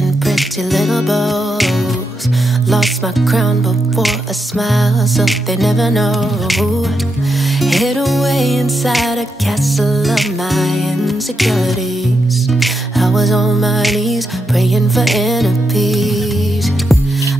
in pretty little bows. Lost my crown before a smile, so they never know. Hid away inside a castle of my insecurities. I was on my knees, praying for inner peace.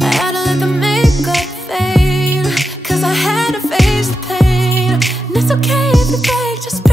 I had to let the makeup fade, cause I had to face the pain. And it's okay if you break, just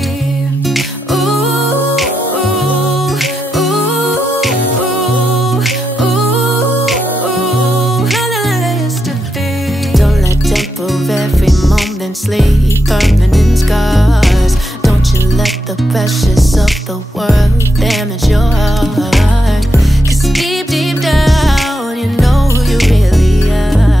permanent scars. Don't you let the pressures of the world damage your heart. 'Cause deep, deep down, you know who you really are.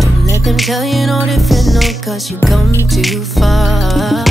Don't let them tell you no different, no, cause you come too far.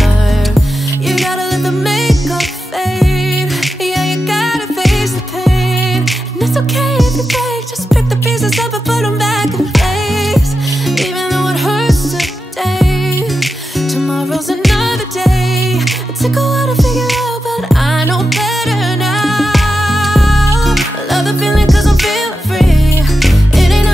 You gotta let the makeup fade. Yeah, you gotta face the pain. And it's okay if you break.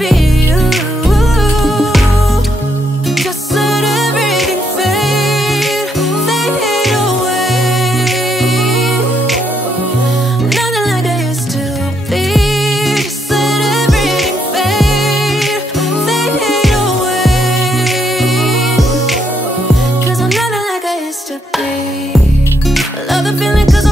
be you.